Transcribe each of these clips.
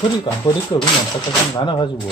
버릴까 안 버릴까 그냥 딱딱 나눠가지고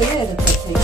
바닥바닥에서 해야 될 것 같아. 이거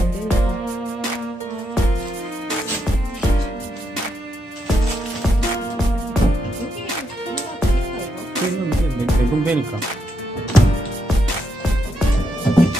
안 되니까. 안 되니까. 냉-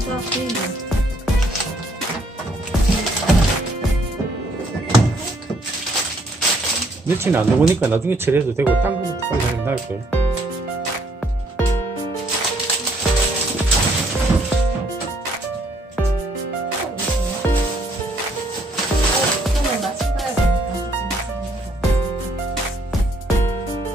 자, 며칠 안 먹으니까 나중에 처리해도 되고 딴 거부터 빨리 게 나을걸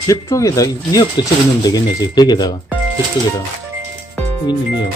벽 쪽에다 미역도 집어넣으면 되겠네 저 벽에다가. 벽 쪽에다가. 여기 있는 미역.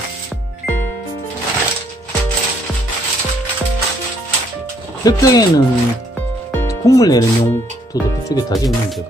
벽 쪽에는 국물 내는 용도도 그쪽에 다 집으면 되고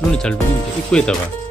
눈에 잘 보이는데 입구에다가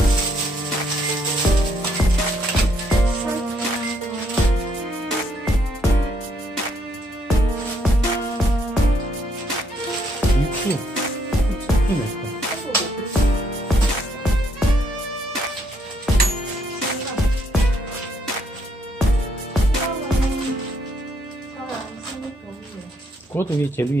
그것도 이게 제일 위에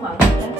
많은데?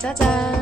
짜잔.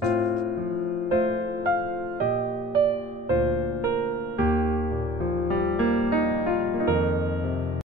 Bye.